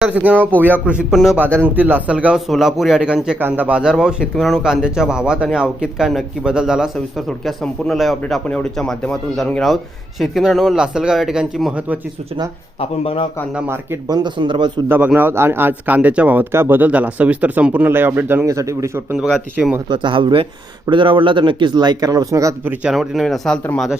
नमस्कार शेतकऱ्यांनो पोहया. कृषी उत्पन्न बाजार समिती लासलगाव सोलापूर या ठिकाणचे कांदा बाजारभाव. शेतकऱ्यांनो कांद्याच्या भावात आणि आवकीत काय नक्की बदल झाला सविस्तर थोडक्यात संपूर्ण लाईव्ह अपडेट आपण एवढीच्या माध्यमातून जाणून घेणार आहोत. शेतकऱ्यांनो लासलगाव या ठिकाणची महत्त्वाची सूचना आपण बघणार आहोत. कांदा मार्केट बंद संदर्भात सुद्धा बघणार आहोत. आणि आज कांद्याच्या भावात काय बदल झाला सविस्तर संपूर्ण लाईव्ह अपडेट जाणून घेण्यासाठी व्हिडिओ शेवटपर्यंत बघा. अतिशय महत्त्वाचा हा व्हिडिओ आहे. व्हिडिओ जर आवडला तर नक्कीच लाईक करायला बसू नका. तुम्ही चॅनलवरती नवीन असाल तर माझा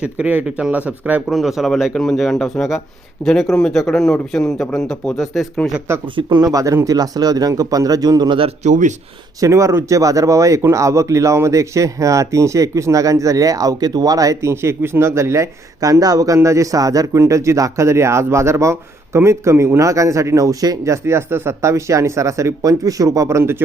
शेतकरी या यूट्यूब चॅनलला सबस्क्राईब करून जोसाला बेलायकन म्हणजे घंटा असू नका. जेणेकरून माझ्याकडे नोटिफिकेशन तुमच्यापर्यंत पोहोचत स्क्रीन शकता कृषी उत्पन्न बाजार समिती लासलगाव दिनांक पंधरा जून दोन हजार चोवीस. शनिवार रोजचे बाजारभाव आहे एकूण आवक लिलावामध्ये एकशे तीनशे एकवीस नगांची झालेली आहे. आवकेत वाढ आहे तीनशे एकवीस नग झालेली आहे. कांदा आवक अंदाजे सहा हजार क्विंटलची दाखल झाली आहे. आज बाजारभाव कमीत कमी उन्हाळा कांद्यासाठी नऊशे जास्तीत जास्त सत्तावीसशे आणि सरासरी पंचवीसशे रुपयापर्यंतचे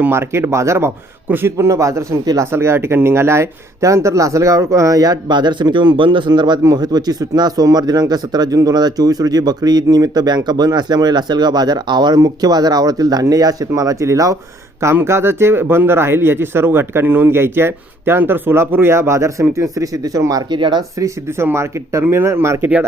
मार्केट बाजारभाव कृषी उत्पन्न बाजार समिती लासलगाव या ठिकाणी निघाले आहे. त्यानंतर लासलगाव या बाजार समितीवरून बंद संदर्भात महत्त्वाची सूचना सोमवार दिनांक सतरा जून दोन हजार चोवीस रोजी बकरी ईद निमित्त बँका बंद असल्यामुळे लासलगाव बाजार आवार मुख्य बाजार आवारातील धान्य या शेतमालाचे लिलाव कामकाजाचे बंद राहील याची सर्व घटकांनी नोंद घ्यायची आहे. त्यानंतर सोलापूर या बाजार समितीतून Shri Siddheshwar market yard Shri Siddheshwar market terminal market yard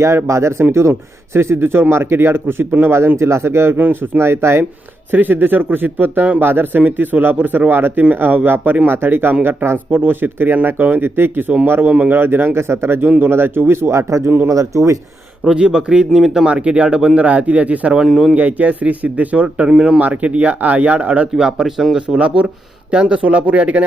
या बाजार समितीतून श्री सिद्धेश्वर मार्केट यार्ड कृषी उत्पन्न बाजार समिती लासलगावकडून सूचना येत आहे. श्री सिद्धेश्वर कृषी उत्पन्न बाजार समिती सोलापूर सर्व आडती व्यापारी माथाडी कामगार ट्रान्सपोर्ट व शेतकरी यांना कळवण्यात येते की सोमवार व मंगळवार दिनांक सतरा जून दोन हजार चोवीस व अठरा जून दोन हजार चोवीस रोजी बकरी ईद निमित्त मार्केट यार्ड बंद राहतील याची सर्वांनी नोंद घ्यायची आहे. श्री सिद्धेश्वर टर्मिनल मार्केट या यार्ड अडत व्यापारी संघ सोलापूर. त्यानंतर सोलापूर या ठिकाणी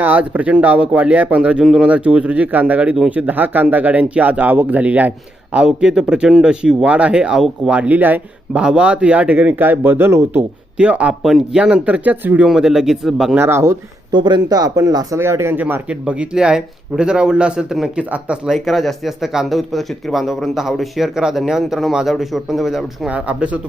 आज प्रचंड आवक वाढली आहे. पंधरा जून दोन हजार चोवीस रोजी कांदा गाडी दोनशे दहा कांदा गाड्यांची आज आवक झालेली आहे. आवकेत प्रचंड अशी वाढ आहे आवक वाढलेली आहे. भावात या ठिकाणी काय बदल होतो ते आपण यानंतरच्याच व्हिडिओमध्ये लगेच बघणार आहोत. तोपर्यंत आपण लासाला या ठिकाणचे मार्केट बघितले आहे. व्हिडिओ जर आवडला असेल तर नक्कीच आत्ताच लाईक करा. जास्तीत जास्त कांदा उत्पादक शेतकरी बांधवापर्यंत हा व्हिडिओ शेअर करा. धन्यवाद मित्रांनो. माझा व्हिडिओ शेवटपर्यंत अपडेट्स होतो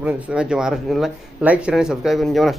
महाराष्ट्र लाईक शेअर आणि सबस्क्राईब करून जेव्हा